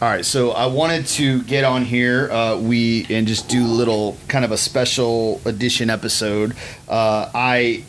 All right, so I wanted to get on here, uh, we and just do a little kind of a special edition episode. Uh, I,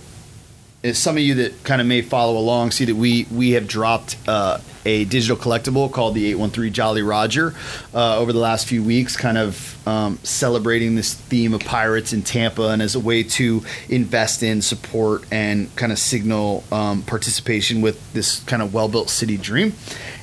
as some of you that kind of may follow along, see that we we have dropped uh, a digital collectible called the 813 Jolly Roger uh, over the last few weeks, kind of um, celebrating this theme of pirates in Tampa, and as a way to invest in, support, and kind of signal um, participation with this kind of well built city dream.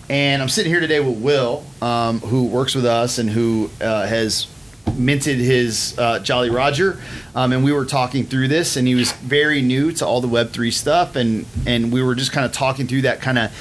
And I'm sitting here today with Will, um, who works with us and who uh, has minted his uh, Jolly Roger. Um, and we were talking through this, and he was very new to all the Web3 stuff. And, and we were just kind of talking through that kind of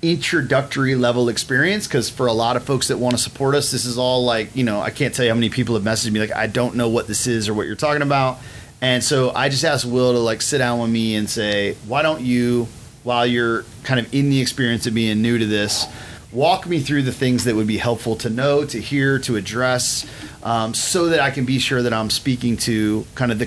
introductory level experience because for a lot of folks that want to support us, this is all like, you know, I can't tell you how many people have messaged me like, I don't know what this is or what you're talking about. And so I just asked Will to like sit down with me and say, why don't you while you're kind of in the experience of being new to this, walk me through the things that would be helpful to know, to hear, to address, um, so that I can be sure that I'm speaking to kind of the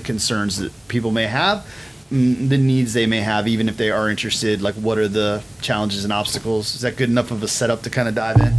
concerns that people may have, mm, the needs they may have, even if they are interested. Like, what are the challenges and obstacles? Is that good enough of a setup to kind of dive in?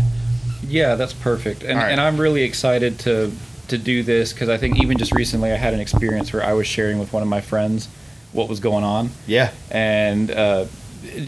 Yeah, that's perfect. And, right. and I'm really excited to to do this because I think even just recently I had an experience where I was sharing with one of my friends what was going on, Yeah. and uh,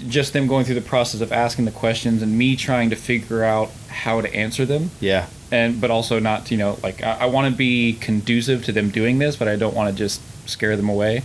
just them going through the process of asking the questions and me trying to figure out how to answer them. Yeah. and but also not you know like I, I want to be conducive to them doing this, but I don't want to just scare them away.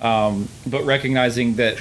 Um, but recognizing that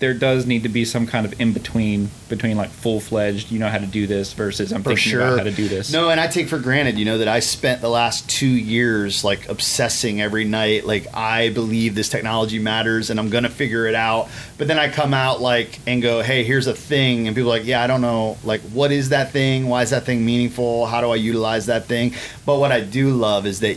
there does need to be some kind of in between between like full fledged, you know how to do this versus I'm for thinking sure about how to do this. No, and I take for granted, you know, that I spent the last two years like obsessing every night. Like I believe this technology matters, and I'm gonna figure it out. But then I come out like and go, hey, here's a thing, and people are like, yeah, I don't know, like what is that thing? Why is that thing meaningful? How do I utilize that thing? But what I do love is that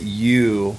you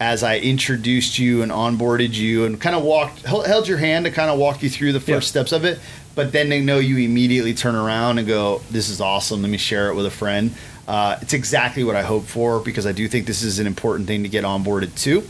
as I introduced you and onboarded you and kind of walked held your hand to kind of walk you through the first Yeah. steps of it but then they know you immediately turn around and go this is awesome let me share it with a friend uh, it's exactly what I hope for because I do think this is an important thing to get onboarded to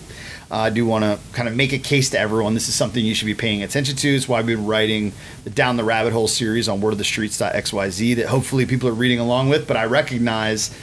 uh, I do want to kind of make a case to everyone. This is something you should be paying attention to. It's why I've been writing the Down the Rabbit Hole series on Word of the wordofthestreets.xyz that hopefully people are reading along with. But I recognize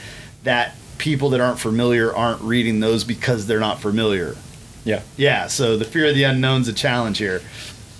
that people that aren't familiar aren't reading those because they're not familiar. Yeah, Yeah, so the fear of the unknown's a challenge here.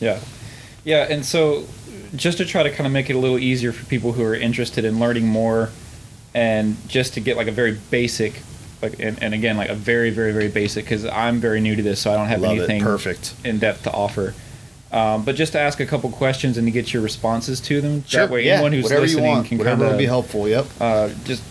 yeah, yeah. And so just to try to kind of make it a little easier for people who are interested in learning more, and just to get like a very basic. Like and, and again, like a very, very, very basic because I'm very new to this, so I don't have Love anything it. Perfect. in depth to offer. Um, but just to ask a couple questions and to get your responses to them. Sure. That way, yeah, anyone who's whatever you listening can whatever kind will be helpful. Yep. uh, just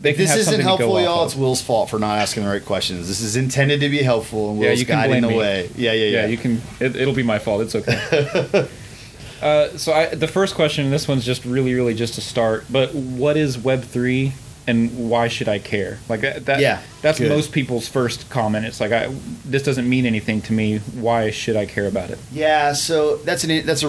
they can this isn't helpful, y'all, off it's. Will's fault for not asking the right questions. This is intended to be helpful, and Yeah, you can guiding the me. way. Yeah, yeah, yeah. Yeah, you can. It, it'll be my fault. It's okay. uh, so I, the first question, this one's just really, really just to start. But what is Web three, and why should I care? Like that. that Yeah, that's good. most people's first comment. It's like, I, this doesn't mean anything to me. Why should I care about it? Yeah, so that's an that's a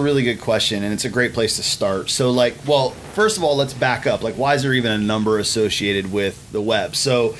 really good question, and it's a great place to start. So, like, well, first of all, let's back up. Like, why is there even a number associated with the web? So,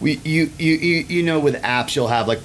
we you you you, you know, with apps, you'll have like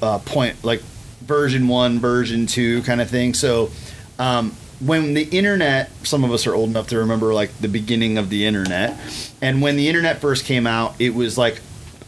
uh, point like version one, version two kind of thing. So, um, when the internet, some of us are old enough to remember like the beginning of the internet, and when the internet first came out, it was like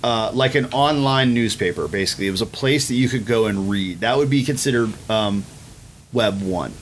uh, like an online newspaper. Basically, it was a place that you could go and read. That would be considered um, Web one.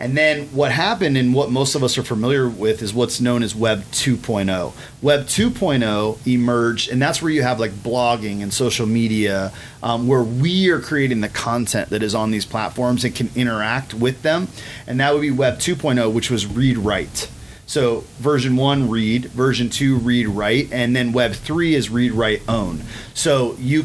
And then what happened, and what most of us are familiar with, is what's known as Web 2.0. Web 2.0 emerged, and that's where you have like blogging and social media, um, where we are creating the content that is on these platforms and can interact with them. And that would be Web 2.0, which was read write. So version one, read. Version two, read write, and then Web three is read write own. So you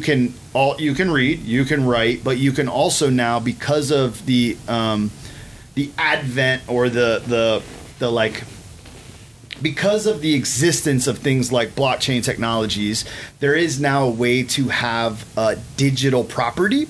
can all you can read, you can write, but you can also now because of the um, the advent or the the the like because of the existence of things like blockchain technologies, there is now a way to have a digital property.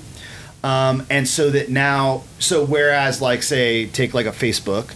Um, and so that now, so whereas, like, say, take like a Facebook,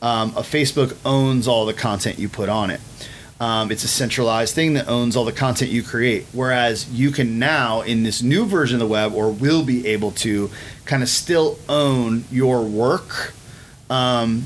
um, a Facebook owns all the content you put on it. Um, it's a centralized thing that owns all the content you create. Whereas you can now, in this new version of the web, or will be able to, kind of still own your work um,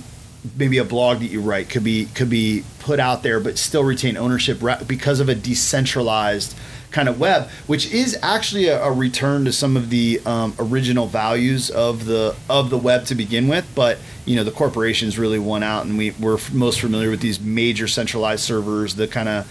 maybe a blog that you write could be could be put out there, but still retain ownership because of a decentralized kind of web, which is actually a, a return to some of the um, original values of the of the web to begin with. But you know, the corporations really won out, and we we're most familiar with these major centralized servers, the kind of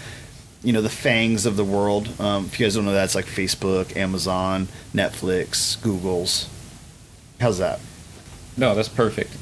you know the FAANGs of the world. Um, if you guys don't know that, it's like Facebook, Amazon, Netflix, Google's. How's that? No, that's perfect.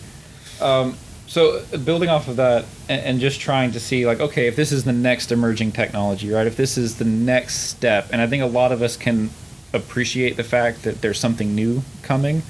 Um, so uh, building off of that and, and just trying to see like okay if this is the next emerging technology right if this is the next step and i think a lot of us can appreciate the fact that there's something new coming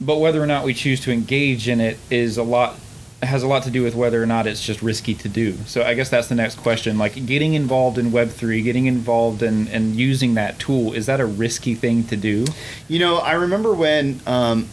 but whether or not we choose to engage in it is a lot has a lot to do with whether or not it's just risky to do. So i guess that's the next question. Like getting involved in web3 getting involved in and using that tool is that a risky thing to do? You know, I remember when, um,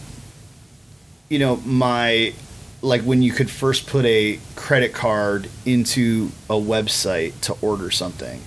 you know, my like when you could first put a credit card into a website to order something.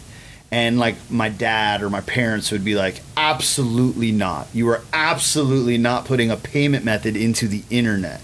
And like my dad or my parents would be like, absolutely not. You are absolutely not putting a payment method into the internet.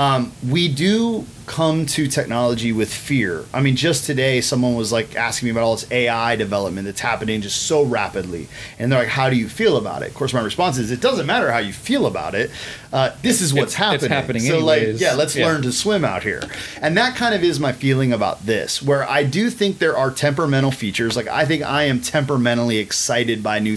Um, we do come to technology with fear. I mean, just today, someone was like asking me about all this AI development that's happening just so rapidly, and they're like, "How do you feel about it?" Of course, my response is, "It doesn't matter how you feel about it. Uh, this is what's It's- happening. it's happening so, like, yeah, let's Yeah. learn to swim out here." And that kind of is my feeling about this, where I do think there are temperamental features. Like, I think I am temperamentally excited by new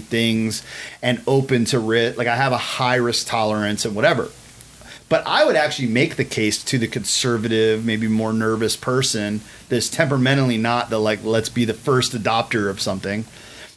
things and open to risk. Like, I have a high risk tolerance and whatever. But I would actually make the case to the conservative, maybe more nervous person that's temperamentally not the like, let's be the first adopter of something,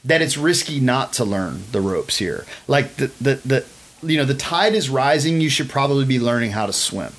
that it's risky not to learn the ropes here. Like the the, the you know, the tide is rising, you should probably be learning how to swim.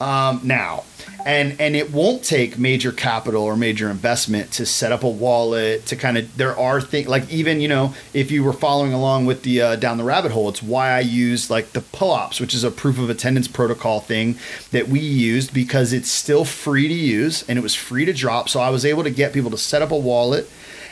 Um, now, and and it won't take major capital or major investment to set up a wallet to kind of there are things like even you know if you were following along with the uh, down the rabbit hole it's why i used like the POAPs which is a proof of attendance protocol thing that we used because it's still free to use and it was free to drop. So i was able to get people to set up a wallet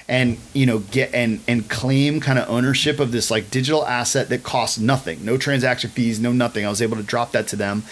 and you know get and and claim kind of ownership of this like digital asset that costs nothing. No transaction fees no nothing. I was able to drop that to them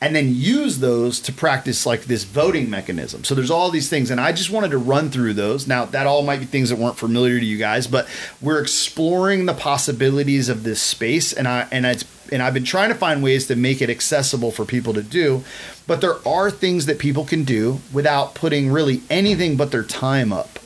and then use those to practice like this voting mechanism so there's all these things and i just wanted to run through those now that all might be things that weren't familiar to you guys but we're exploring the possibilities of this space and i and it's and I've been trying to find ways to make it accessible for people to do, but there are things that people can do without putting really anything but their time up.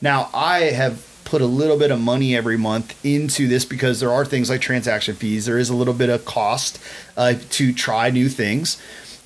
Now, I have put a little bit of money every month into this because there are things like transaction fees. There is a little bit of cost uh, to try new things.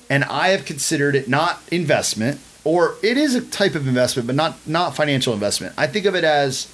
And I have considered it not investment, or it is a type of investment, but not not financial investment. I think of it as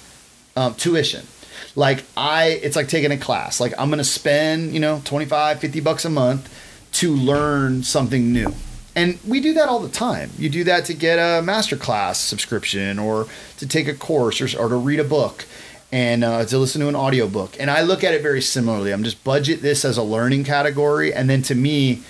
um, tuition. Like I, it's like taking a class. Like I'm going to spend, you know, 25, 50 bucks a month to learn something new. And we do that all the time. You do that to get a masterclass subscription or to take a course or, or to read a book and uh, to listen to an audiobook. And I look at it very similarly. I'm just budget this as a learning category. And then to me,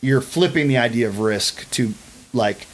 you're flipping the idea of risk to like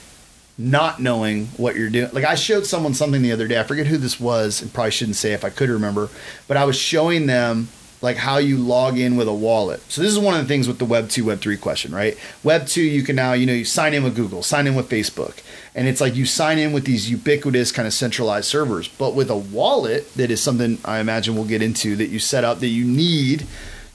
not knowing what you're doing. Like I showed someone something the other day. I forget who this was, and probably shouldn't say if I could remember, but I was showing them like how you log in with a wallet. So this is one of the things with the Web 2, Web 3 question, right? Web 2, you can now, you know, you sign in with Google, sign in with Facebook. And it's like you sign in with these ubiquitous kind of centralized servers. But with a wallet, that is something I imagine we'll get into that you set up that you need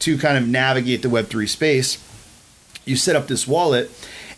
to kind of navigate the Web 3 space. You set up this wallet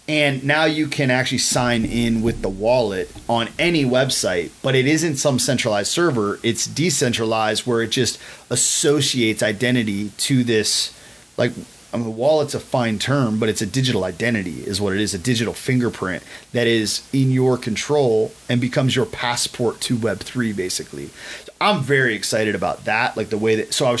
and now you can actually sign in with the wallet on any website but it isn't some centralized server. It's decentralized where it just associates identity to this like I mean, wallet's a fine term but it's a digital identity is what it is a digital fingerprint that is in your control and becomes your passport to web3 basically. So i'm very excited about that like the way that so i was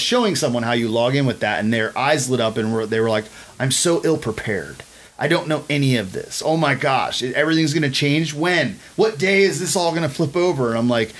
showing someone how you log in with that and their eyes lit up and were, they were like i'm so ill prepared I don't know any of this. Oh my gosh, everything's going to change when? What day is this all going to flip over? And I'm like,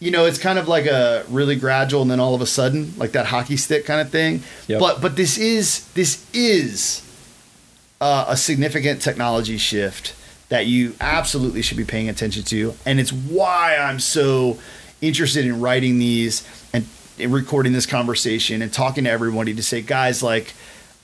you know, it's kind of like a really gradual and then all of a sudden, like that hockey stick kind of thing. Yep. But but this is this is uh, a significant technology shift that you absolutely should be paying attention to, and it's why I'm so interested in writing these and recording this conversation and talking to everybody to say, guys, like.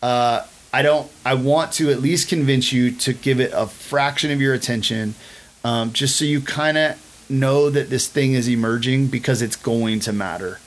Uh, I don't. I want to at least convince you to give it a fraction of your attention, um, just so you kind of know that this thing is emerging because it's going to matter.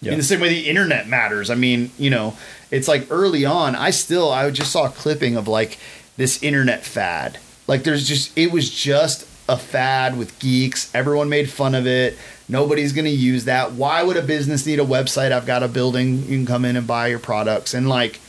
Yeah. In the same way the internet matters. I mean, you know, it's like early on. I still. I just saw a clipping of like this internet fad. Like there's just. It was just a fad with geeks. Everyone made fun of it. Nobody's going to use that. Why would a business need a website? I've got a building. You can come in and buy your products. And like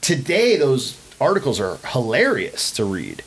today, those articles are hilarious to read.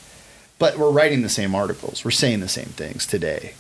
But we're writing the same articles. We're saying the same things today.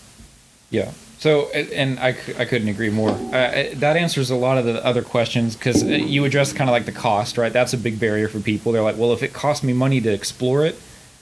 Yeah. So, and- I, I, couldn't agree more. Uh, that answers a lot of the other questions because you address kind of like the cost, right? That's a big barrier for people. They're like, well, if it costs me money to explore it,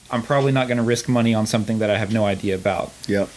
I'm probably not going to risk money on something that I have no idea about. Yep.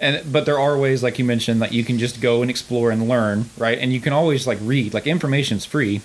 And but there are ways, like you mentioned, that you can just go and explore and learn, right? And you can always like read. Like information's free.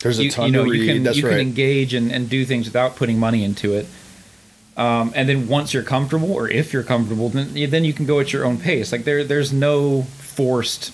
There's a you, ton you know, to read. you can That's you right. can engage and, and do things without putting money into it. Um, and then once you're comfortable, or if you're comfortable, then then you can go at your own pace. Like there there's no forced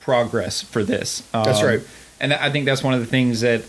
progress for this. Um, That's right. And I think that's one of the things that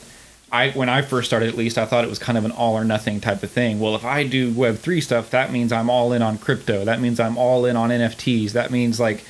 I when I first started, at least, I thought it was kind of an all or nothing type of thing. Well, if I do Web three stuff, that means I'm all in on crypto. That means I'm all in on NFTs. That means like,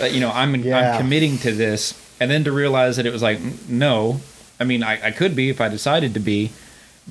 uh, you know, I'm Yeah. I'm committing to this. And then to realize that it was like, no, I mean, I, I could be if I decided to be,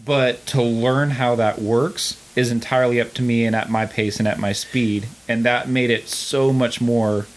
but to learn how that works is entirely up to me and at my pace and at my speed. And that made it so much more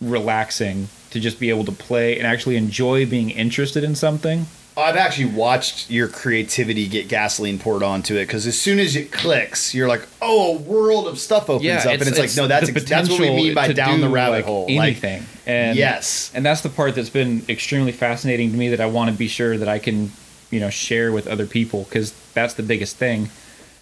relaxing to just be able to play and actually enjoy being interested in something. I've actually watched your creativity get gasoline poured onto it because as soon as it clicks, you're like, "Oh, a world of stuff opens up," and it's, like, "No, that's the ex- that's what we potential mean by down the do, rabbit like, hole." Anything. and yes, and that's the part that's been extremely fascinating to me that I want to be sure that I can, you know, share with other people because that's the biggest thing.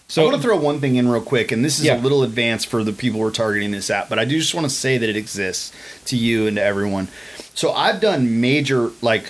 So So I want to throw one thing in real quick, and this is Yeah. a little advanced for the people we're targeting this at, but I do just want to say that it exists to you and to everyone. So I've done major, like,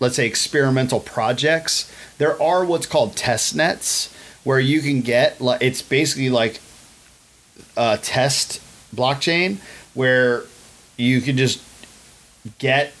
let's say experimental projects. There are what's called test nets where you can get, like, it's basically like a test blockchain where you can just get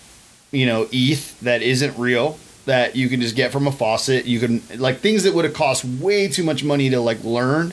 you know ETH that isn't real that you can just get from a faucet. You can like things that would have cost way too much money to like learn.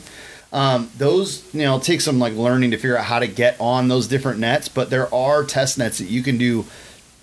Um, those you know take some like learning to figure out how to get on those different nets, but there are test nets that you can do.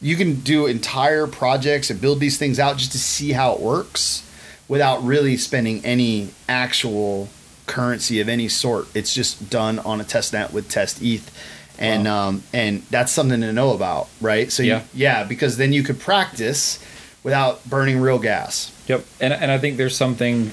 You can do entire projects and build these things out just to see how it works without really spending any actual currency of any sort. It's just done on a test net with test ETH. And um, and that's something to know about, right? So Yeah. you, yeah, because then you could practice without burning real gas. Yep, and and I think there's something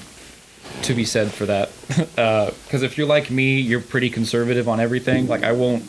to be said for that. Because if you're like me, you're pretty conservative on everything. Like I won't,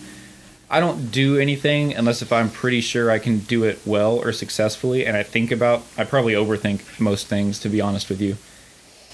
I don't do anything unless if I'm pretty sure I can do it well or successfully. And I think about, I probably overthink most things, to be honest with you.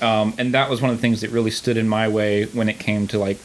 Um, and that was one of the things that really stood in my way when it came to like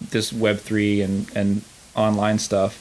this Web three and and online stuff.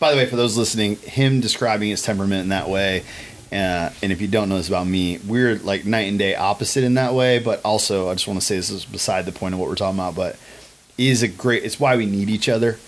By the way, for those listening, him describing his temperament in that way, uh, and if you don't know this about me, we're like night and day opposite in that way. But also, I just want to say this is beside the point of what we're talking about. But is a great. It's why we need each other.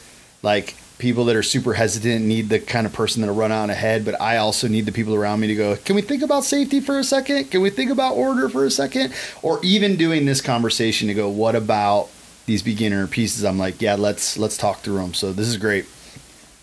Like people that are super hesitant need the kind of person that'll run out ahead. But I also need the people around me to go. Can we think about safety for a second? Can we think about order for a second? Or even doing this conversation to go. What about these beginner pieces? I'm like, yeah, let's let's talk through them. So this is great.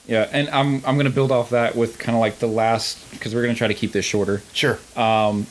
Yeah, and I'm I'm gonna build off that with kind of like the last because we're gonna try to keep this shorter. Sure. Um,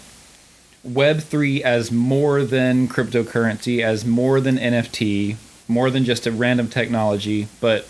Web3 as more than cryptocurrency, as more than NFT, more than just a random technology, but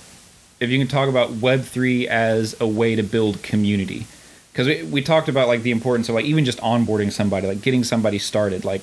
if you can talk about Web3 as a way to build community. Because we, we talked about like the importance of like even just onboarding somebody, like getting somebody started. Like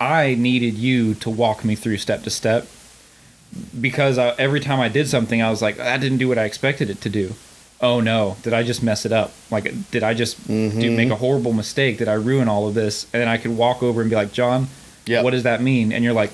I needed you to walk me through step to step because I, every time I did something, I was like, I didn't do what I expected it to do. Oh no, did I just mess it up? Like, did I just do mm-hmm. make a horrible mistake? Did I ruin all of this? And then I could walk over and be like, John, Yep. what does that mean? And you're like,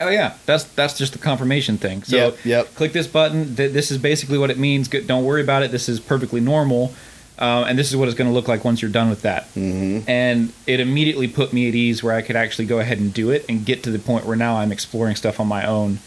oh yeah, that's that's just the confirmation thing. So Yep, yep. click this button. Th- This is basically what it means. Good- Don't worry about it. This is perfectly normal. Uh, and this is what it's going to look like once you're done with that. Mm-hmm. And it immediately put me at ease where I could actually go ahead and do it and get to the point where now I'm exploring stuff on my own,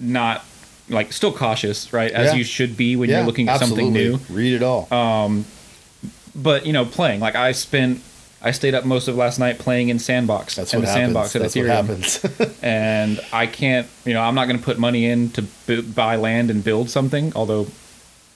not like still cautious, right? As Yeah. you should be when you're looking at something new Read it all. Um, but you know playing like i spent I stayed up most of last night playing in Sandbox. That's in what the happens. Sandbox at That's what Ethereum. happens. and I can't, you know, I'm not going to put money in to buy land and build something, although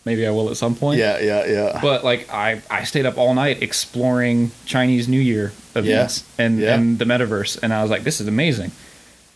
maybe I will at some point. yeah, yeah, yeah. But like I, I stayed up all night exploring Chinese New Year events and, Yeah. and the metaverse, and I was like, this is amazing.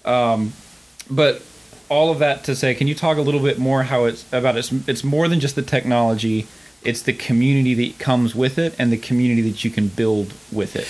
Um, but all of that to say, can you talk a little bit more how it's about it's it's more than just the technology. It's the community that comes with it and the community that you can build with it.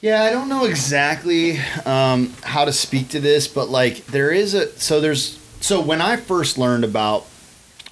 Yeah, I don't know exactly um, how to speak to this, but like there is a so there's so when I first learned about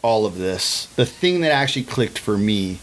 all of this, the thing that actually clicked for me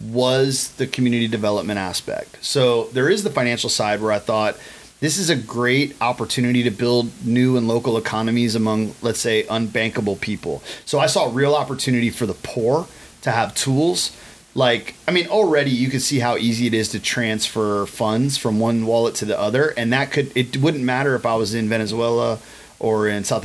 was the community development aspect. So there is the financial side where I thought this is a great opportunity to build new and local economies among, let's say, unbankable people. So I saw real opportunity for the poor to have tools. Like, I mean, already you can see how easy it is to transfer funds from one wallet to the other. And that could, it wouldn't matter if I was in Venezuela or in South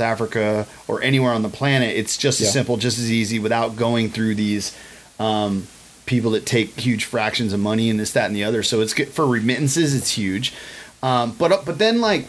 Africa or anywhere on the planet. It's just as simple, just as easy without going through these um, people that take huge fractions of money and this, that, and the other. So it's good for remittances. It's huge. Um, but but then like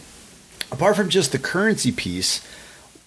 apart from just the currency piece,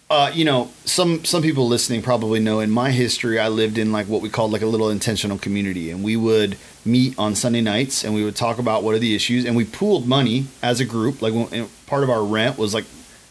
uh, you know, some some people listening probably know in my history, I lived in like what we called like a little intentional community, and we would meet on Sunday nights and we would talk about what are the issues, and we pooled money as a group. Like when, part of our rent was like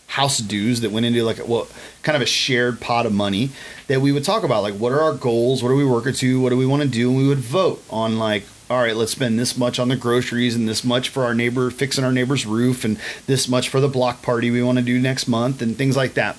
house dues that went into like what kind of a shared pot of money that we would talk about. Like what are our goals? What are we working to? What do we want to do? And we would vote on like all right let's spend this much on the groceries and this much for our neighbor fixing our neighbor's roof and this much for the block party we want to do next month and things like that.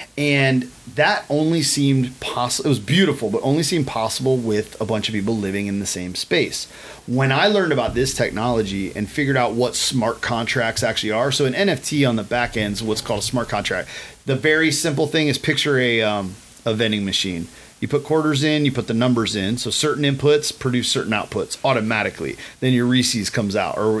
And that only seemed possible it was beautiful but only seemed possible with a bunch of people living in the same space. When i learned about this technology and figured out what smart contracts actually are so an nft on the back end is what's called a smart contract. The very simple thing is picture a, um, a vending machine you put quarters in, you put the numbers in. So certain inputs produce certain outputs automatically. Then your Reese's comes out or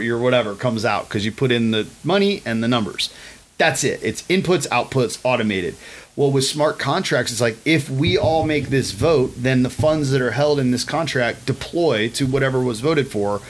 your whatever comes out because you put in the money and the numbers. That's it. It's inputs, outputs, automated. Well, with smart contracts, it's like if we all make this vote, then the funds that are held in this contract deploy to whatever was voted for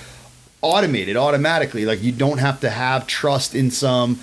automated automatically. Like you don't have to have trust in some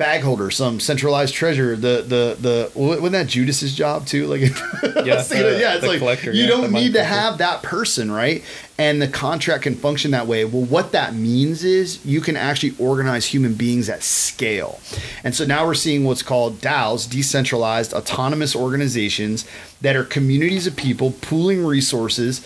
bag holder, some centralized treasure. The the the wasn't that Judas's job too? Like Yeah, I was thinking of- the- yeah, it's like collector, you yeah, don't need to collector. have that person, right? And the contract can function that way. Well, what that means is you can actually organize human beings at scale. And so now we're seeing what's called DAOs, decentralized autonomous organizations that are communities of people pooling resources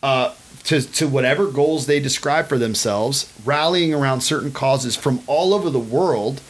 uh, to, to whatever goals they describe for themselves, rallying around certain causes from all over the world,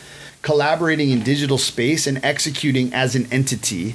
collaborating in digital space, and executing as an entity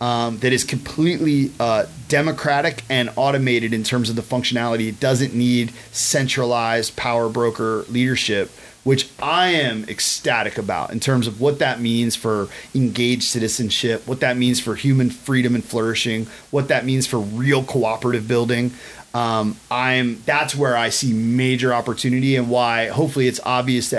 um, that is completely uh, democratic and automated in terms of the functionality. It doesn't need centralized power broker leadership, which I am ecstatic about in terms of what that means for engaged citizenship, what that means for human freedom and flourishing, what that means for real cooperative building. Um, I'm that's where I see major opportunity and why hopefully it's obvious to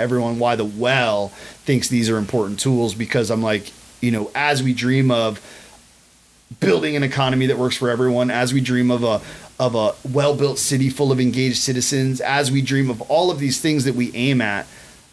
everyone why the well thinks these are important tools because I'm like, you know, as we dream of building an economy that works for everyone as we dream of a of a well-built city full of engaged citizens as we dream of all of these things that we aim at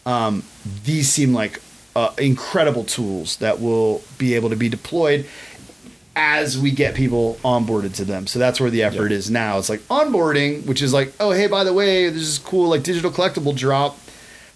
um, these seem like uh, incredible tools that will be able to be deployed as we get people onboarded to them. So that's where the effort Yeah. is now. It's like onboarding which is like oh hey by the way this is cool. Like digital collectible drop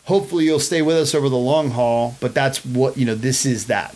hopefully you'll stay with us over the long haul but that's what you know this is that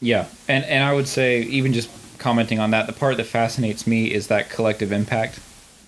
Yeah, and and I would say even just commenting on that, the part that fascinates me is that collective impact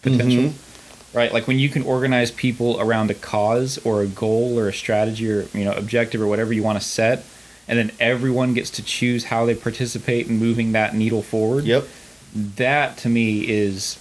potential. Mm-hmm. Right, like when you can organize people around a cause or a goal or a strategy or you know objective or whatever you want to set, and then everyone gets to choose how they participate in moving that needle forward. yep That to me is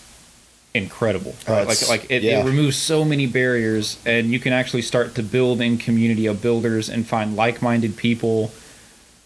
incredible. Oh, Right? like like it, yeah. it removes so many barriers, and you can actually start to build in community of builders and find like-minded people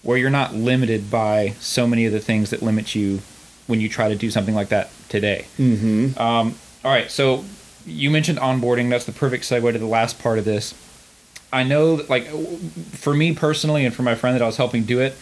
where you're not limited by so many of the things that limit you when you try to do something like that today. mm-hmm Um, all right, so you mentioned onboarding. That's the perfect segue to the last part of this. I know, that, like, for me personally, and for my friend that I was helping do it,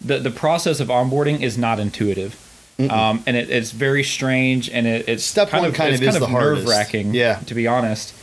the the process of onboarding is not intuitive, um, and it, it's very strange, and it, it's Step one kind it's of is the hardest. nerve wracking. Yeah. to be honest.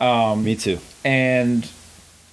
Um, Me too. And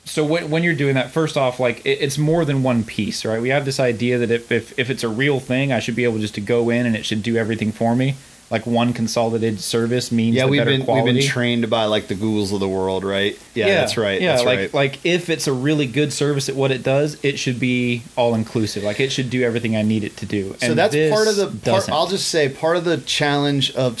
so when, when you're doing that, first off, like it, it's more than one piece, right? We have this idea that if, if if it's a real thing, I should be able just to go in and it should do everything for me. Like one consolidated service means Yeah, we've been quality. we've been trained by like the Googles of the world, right? Yeah, that's right. Yeah, that's like right. like if it's a really good service at what it does, it should be all inclusive. Like it should do everything I need it to do. So that's part of the part. I'll just say part of the challenge of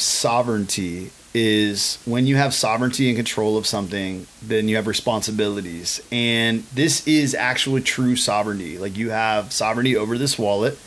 sovereignty is when you have sovereignty and control of something, then you have responsibilities. And this is actually true sovereignty. Like you have sovereignty over this wallet.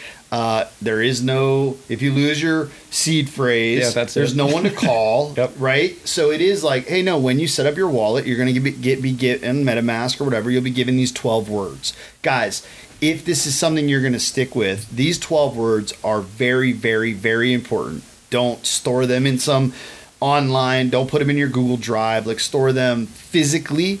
Uh, there is no if you lose your seed phrase, Yeah, that's there's it. no one to call, Yep. right? So it is like, hey, no, when you set up your wallet, you're going to get, get be given MetaMask or whatever, you'll be given these 12 words. Guys, if this is something you're going to stick with, these 12 words are very very very important. Don't store them in some online, don't put them in your Google Drive, like store them physically,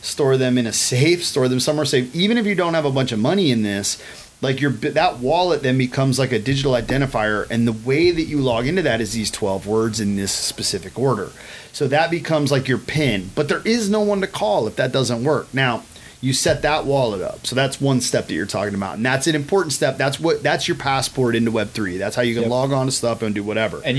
store them in a safe, store them somewhere safe. Even if you don't have a bunch of money in this, like your that wallet then becomes like a digital identifier and the way that you log into that is these 12 words in this specific order so that becomes like your pin but there is no one to call if that doesn't work now you set that wallet up so that's one step that you're talking about and that's an important step that's what that's your passport into web3 that's how you can Yep. log on to stuff and do whatever and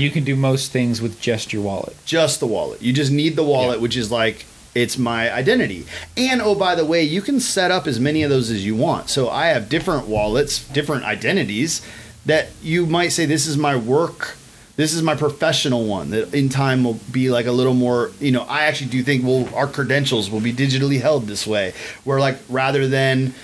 you can do most things with just your wallet. just the wallet. You just need the wallet, Yeah. which is like it's my identity. And oh, by the way, you can set up as many of those as you want. So I have different wallets, different identities that you might say this is my work. This is my professional one that in time will be like a little more, you know, I actually do think well our credentials will be digitally held this way. Where like rather than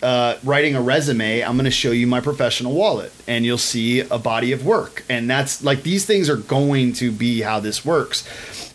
uh, writing a resume, I'm going to show you my professional wallet and you'll see a body of work. And that's like these things are going to be how this works.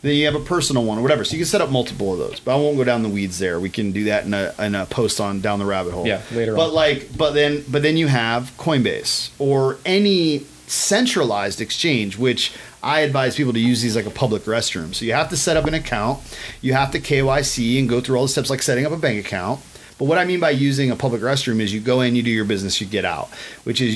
Then you have a personal one or whatever. So you can set up multiple of those. But I won't go down the weeds there. We can do that in a, in a post on down the rabbit hole. Yeah, later But on. like, but then, but then you have Coinbase or any centralized exchange, which I advise people to use these like a public restroom. So you have to set up an account, you have to KYC and go through all the steps like setting up a bank account. But what I mean by using a public restroom is you go in, you do your business, you get out. Which is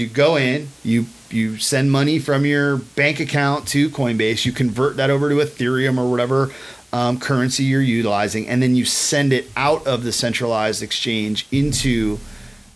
you go in, you you send money from your bank account to Coinbase, you convert that over to Ethereum or whatever um, currency you're utilizing, and then you send it out of the centralized exchange into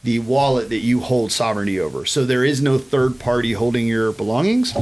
the wallet that you hold sovereignty over. So there is no third party holding your belongings.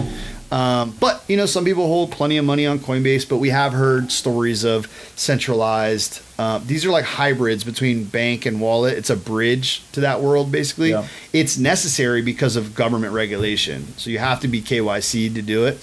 Um, but you know, some people hold plenty of money on Coinbase, but we have heard stories of centralized. Uh, these are like hybrids between bank and wallet. It's a bridge to that world, basically. Yeah. It's necessary because of government regulation. So you have to be KYC to do it,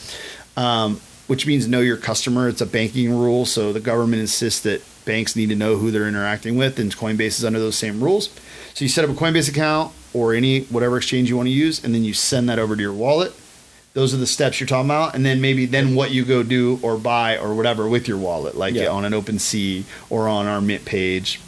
um, which means know your customer. It's a banking rule. So the government insists that banks need to know who they're interacting with, and Coinbase is under those same rules. So you set up a Coinbase account or any whatever exchange you want to use, and then you send that over to your wallet. Those are the steps you're talking about, and then maybe then what you go do or buy or whatever with your wallet, like Yeah. on an open OpenSea or on our Mint page.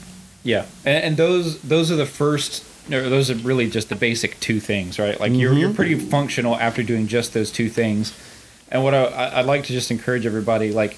Yeah, and, and those those are the first. Or those are really just the basic two things, right? Like you're Mm-hmm. you're pretty functional after doing just those two things. And what I, I- I'd like to just encourage everybody, like,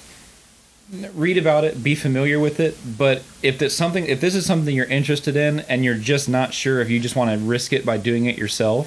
read about it, be familiar with it. But if it's something, if this is something you're interested in, and you're just not sure if you just want to risk it by doing it yourself,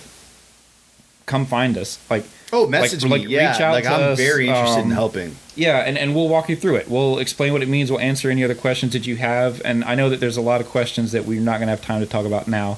come find us. Like, Oh, message like, me. like, yeah, reach out like I'm us, very interested in um, helping. yeah, and, and we'll walk you through it. We'll explain what it means. We'll answer any other questions that you have. And I know that there's a lot of questions that we're not going to have time to talk about now.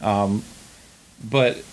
Um, but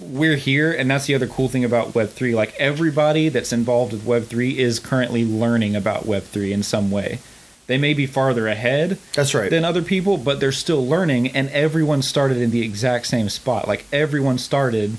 we're here, and that's the other cool thing about Web3. Like everybody that's involved with Web3 is currently learning about Web3 in some way. They may be farther ahead That's right. than other people, but they're still learning, and everyone started in the exact same spot. Like everyone started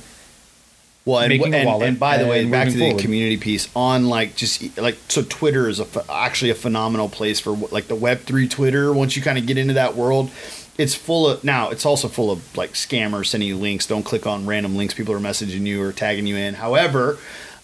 Well, and, and, wallet and by the way, back to the forward. community piece on like just like so Twitter is a actually a phenomenal place for like the Web three Twitter. Once you kind of get into that world, it's full of now. It's also full of like scammers sending you links. Don't click on random links. People are messaging you or tagging you in. However.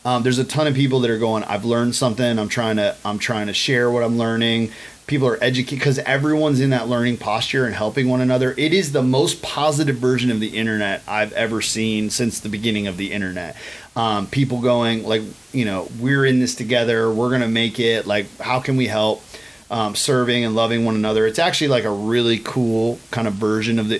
Um, there's a ton of people that are going. I've learned something. I'm trying to. I'm trying to share what I'm learning. People are educated because everyone's in that learning posture and helping one another. It is the most positive version of the internet I've ever seen since the beginning of the internet. Um, people going like, you know, we're in this together. We're gonna make it. Like, how can we help? Um, serving and loving one another. It's actually like a really cool kind of version of the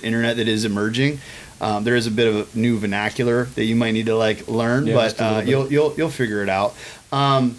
internet that is emerging. Um, there is a bit of a new vernacular that you might need to like learn, Yeah, but uh, you'll you'll you'll figure it out. Um,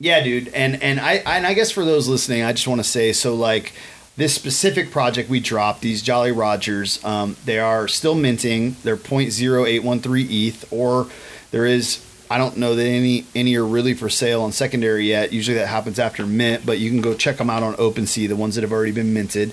Yeah, dude, and and I and I guess for those listening, I just want to say so like this specific project we dropped these Jolly Rogers, um, they are still minting. They're 0.0813 ETH, or there is I don't know that any any are really for sale on secondary yet. Usually that happens after mint, but you can go check them out on OpenSea, the ones that have already been minted.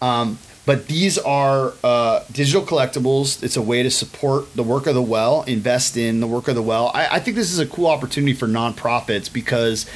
Um, but these are uh, digital collectibles. It's a way to support the work of the well, invest in the work of the well. I, I think this is a cool opportunity for nonprofits because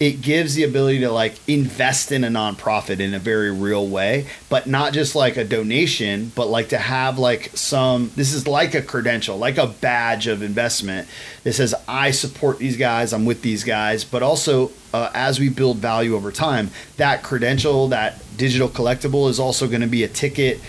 it gives the ability to like invest in a nonprofit in a very real way, but not just like a donation, but like to have like some this is like a credential, like a badge of investment that says I support these guys, I'm with these guys, but also uh, as we build value over time, that credential, that digital collectible is also going to be a ticket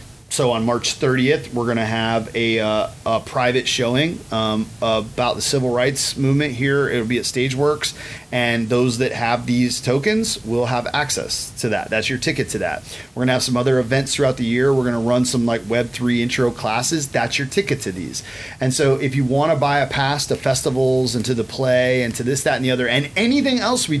so on March 30th, we're going to have a, uh, a private showing um, about the civil rights movement here. It'll be at Stageworks, and those that have these tokens will have access to that. That's your ticket to that. We're going to have some other events throughout the year. We're going to run some like Web3 intro classes. That's your ticket to these. And so if you want to buy a pass to festivals and to the play and to this, that, and the other, and anything else we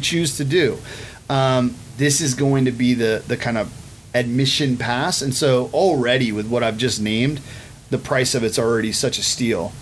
choose to do, um, this is going to be the the kind of admission pass. And so already with what I've just named, the price of it's already such a steal.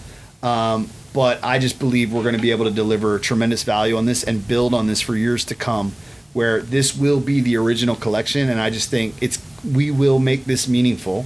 Um, but I just believe we're going to be able to deliver tremendous value on this and build on this for years to come, where this will be the original collection. And I just think it's we will make this meaningful,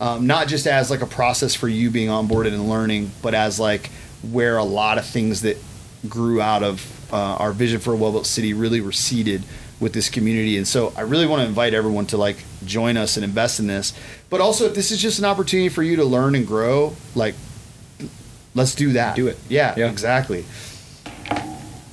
um, not just as like a process for you being onboarded and learning, but as like where a lot of things that grew out of uh, our vision for a well-built city really were seeded with this community. And so I really want to invite everyone to like join us and invest in this. But also, if this is just an opportunity for you to learn and grow, like let's do that. Do it. Yeah, Yeah. exactly.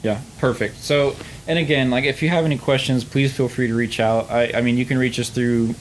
Yeah, perfect. So, and again, like if you have any questions, please feel free to reach out. I, I mean, you can reach us through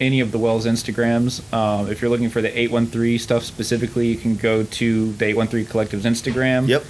any of the Wells Instagrams. Um, if you're looking for the 813 stuff specifically, you can go to the 813 Collective's Instagram. Yep.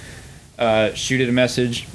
Uh, shoot it a message.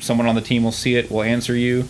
Someone on the team will see it. We'll answer you.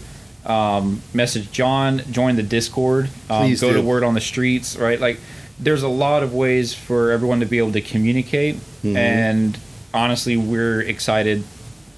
Um, message John. Join the Discord. Um, Please go do. to word on the streets. Right. Like, there's a lot of ways for everyone to be able to communicate. Mm-hmm. And honestly, we're excited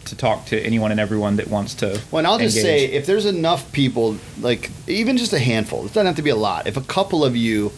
to talk to anyone and everyone that wants to. Well, and I'll just say, if there's enough people, like even just a handful, it doesn't have to be a lot. If a couple of you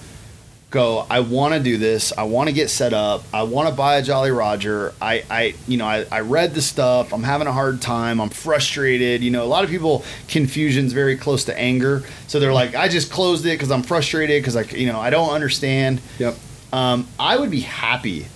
go, I want to do this, I want to get set up, I want to buy a Jolly Roger, I, I, you know, I, I read the stuff, I'm having a hard time, I'm frustrated. You know, a lot of people confusion's very close to anger, so they're like, I just closed it because I'm frustrated because I, you know, I don't understand. Yep. Um, I would be happy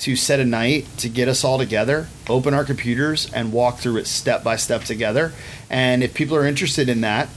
to set a night to get us all together, open our computers, and walk through it step by step together. And if people are interested in that,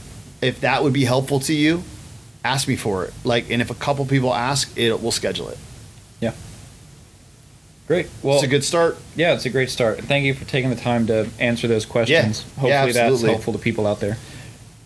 if that would be helpful to you, ask me for it. Like, and if a couple people ask, it we'll schedule it. Yeah. Great. Well, it's a good start. yeah, it's a great start. And thank you for taking the time to answer those questions. Yeah, Hopefully, that's helpful to people out there.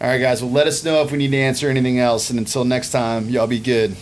All right, guys. Well, let us know if we need to answer anything else. And until next time, y'all be good.